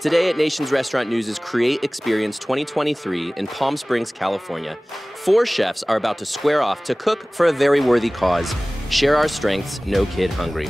Today at Nation's Restaurant News' Create Experience 2023 in Palm Springs, California, four chefs are about to square off to cook for a very worthy cause Share Our Strength's, no kid hungry.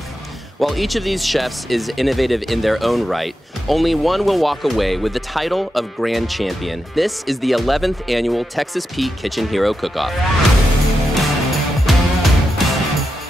While each of these chefs is innovative in their own right, only one will walk away with the title of Grand Champion. This is the 11th annual Texas Pete Kitchen Hero Cook-Off.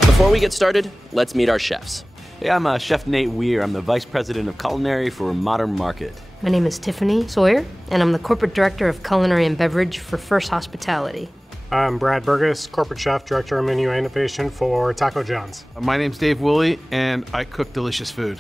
Before we get started, let's meet our chefs. Hey, I'm uh, Chef Nate Weir. I'm the Vice President of Culinary for Modern Market. My name is Tiffany Sawyer, and I'm the Corporate Director of Culinary and Beverage for First Hospitality. I'm Brad Burgess, Corporate Chef, Director of Menu Innovation for Taco John's. My name's Dave Woolley, and I cook delicious food.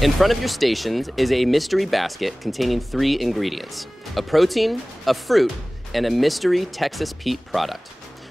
In front of your stations is a mystery basket containing three ingredients a protein, a fruit, and a mystery Texas Pete product.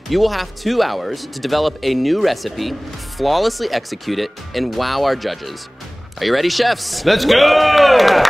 You will have two hours to develop a new recipe, flawlessly execute it, and wow our judges. Are you ready, chefs? Let's go!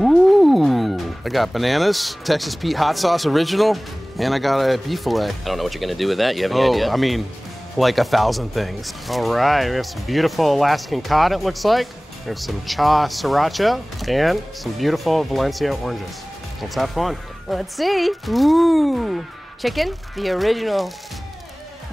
Ooh, I got bananas, Texas Pete hot sauce original, and I got a beef fillet. I don't know what you're gonna do with that. You have any Oh, idea? I mean, like a thousand things. All right, we have some beautiful Alaskan cod, it looks like. We have some cha sriracha and some beautiful Valencia oranges. Let's have fun. Let's see. Ooh, chicken, the original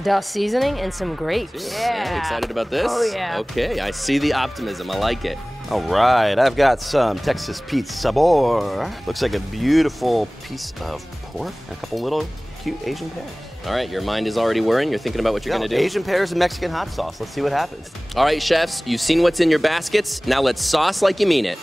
dust seasoning, and some grapes. Yeah, excited about this? Oh, yeah. Okay, I see the optimism. I like it. All right, I've got some Texas Pete Sabor. Looks like a beautiful piece of pork and a couple little cute Asian pears. All right, your mind is already whirring. You're thinking about what you're Yeah, gonna do. Asian pears and Mexican hot sauce. Let's see what happens. All right, chefs, you've seen what's in your baskets. Now let's sauce like you mean it.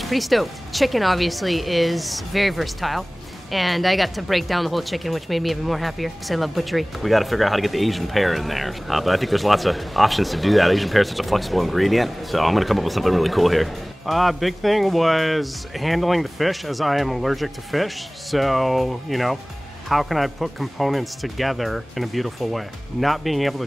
Was pretty stoked. Chicken, obviously, is very versatile. And I got to break down the whole chicken, which made me even more happier because I love butchery. We got to figure out how to get the Asian pear in there. Uh, but I think there's lots of options to do that. Asian pear is such a flexible ingredient, so I'm going to come up with something really cool here. Uh, big thing was handling the fish as I am allergic to fish. So, you know, how can I put components together in a beautiful way? Not being able to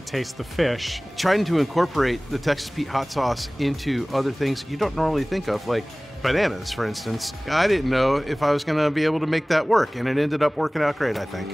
taste the fish. Trying to incorporate the Texas Pete hot sauce into other things you don't normally think of, like bananas, for instance. I didn't know if I was going to be able to make that work, and it ended up working out great, I think.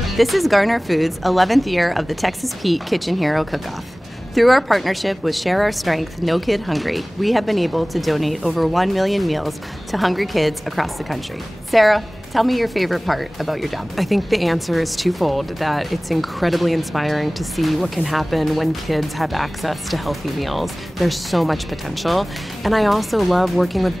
This is Garner Foods' 11th year of the Texas Pete Kitchen Hero Cook-Off. Through our partnership with Share Our Strength, No Kid Hungry, we have been able to donate over 1 million meals to hungry kids across the country. Sarah, tell me your favorite part about your job. I think the answer is twofold that it's incredibly inspiring to see what can happen when kids have access to healthy meals. There's so much potential. And I also love working with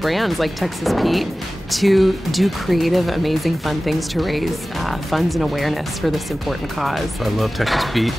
brands like Texas Pete to do creative, amazing, fun things to raise uh, funds and awareness for this important cause. I love Texas Pete,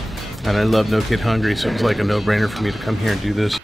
and I love No Kid Hungry, so it was like a no-brainer for me to come here and do this.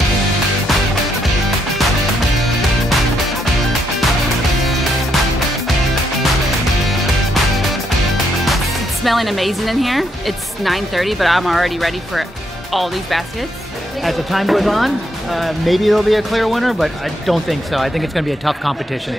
Smelling amazing in here. It's 9:30, but I'm already ready for all these baskets. As the time goes on, uh, maybe there'll be a clear winner, but I don't think so. I think it's going to be a tough competition.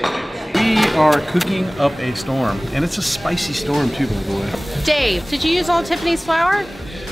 We are cooking up a storm, and it's a spicy storm too, by the way. Dave, did you use all Tiffany's flour?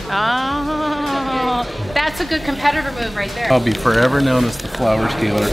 Oh, that's a good competitor move right there. I'll be forever known as the flour scaler.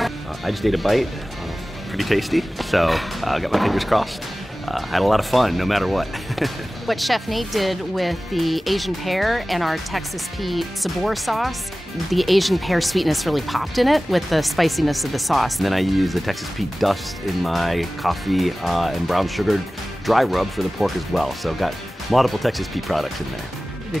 Uh, I just ate a bite, uh, pretty tasty, so I uh, got my fingers crossed. Uh, had a lot of fun, no matter what. What Chef Nate did with the Asian pear and our Texas Pete sabor sauce, the Asian pear sweetness really popped in it with the spiciness of the sauce. And then I used the Texas Pete dust in my coffee uh, and brown sugar dry rub for the pork as well. So got multiple Texas Pete products in there. The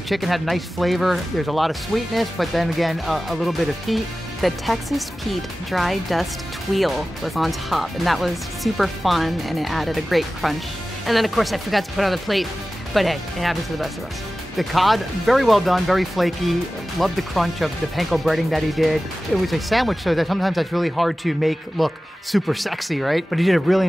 chicken had nice flavor. There's a lot of sweetness, but then again, a, a little bit of heat. The Texas Pete dry dust tuile was on top, and that was super fun, and it added a great crunch. And then, of course, I forgot to put on the plate. But hey, it happens to the best of us. The cod, very well done, very flaky. Love the crunch of the panko breading that he did. It was a sandwich, so that sometimes that's really hard to make look super sexy, right? But he did a really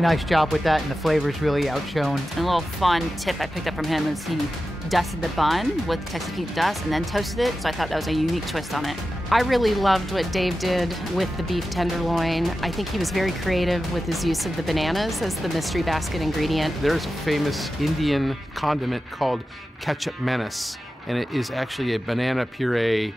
nice job with that, and the flavors really outshone. And a little fun tip I picked up from him is he dusted the bun with Texas Pete dust and then toasted it. So I thought that was a unique twist on it. I really loved what Dave did with the beef tenderloin. I think he was very creative with his use of the bananas as the mystery basket ingredient. There's a famous Indian condiment called ketchup manis, and it is actually a banana puree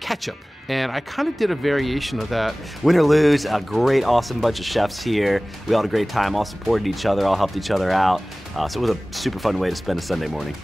ketchup. And I kind of did a variation of that. Win or lose, a great, awesome bunch of chefs here. We all had a great time, all supported each other, all helped each other out. Uh, so it was a super fun way to spend a Sunday morning.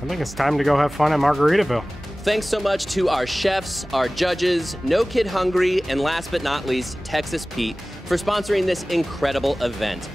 I think it's time to go have fun at Margaritaville. Thanks so much to our chefs, our judges, No Kid Hungry, and last but not least, Texas Pete, for sponsoring this incredible event.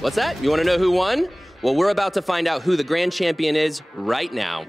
What's that? You want to know who won? Well, we're about to find out who the grand champion is right now.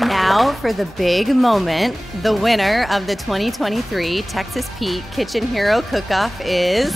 Now for the big moment. The winner of the 2023 Texas Pete Kitchen Hero Cook-Off is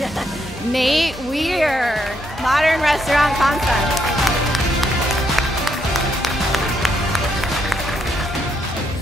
Nate Weir, Modern Restaurant Concept.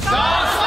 Sauce!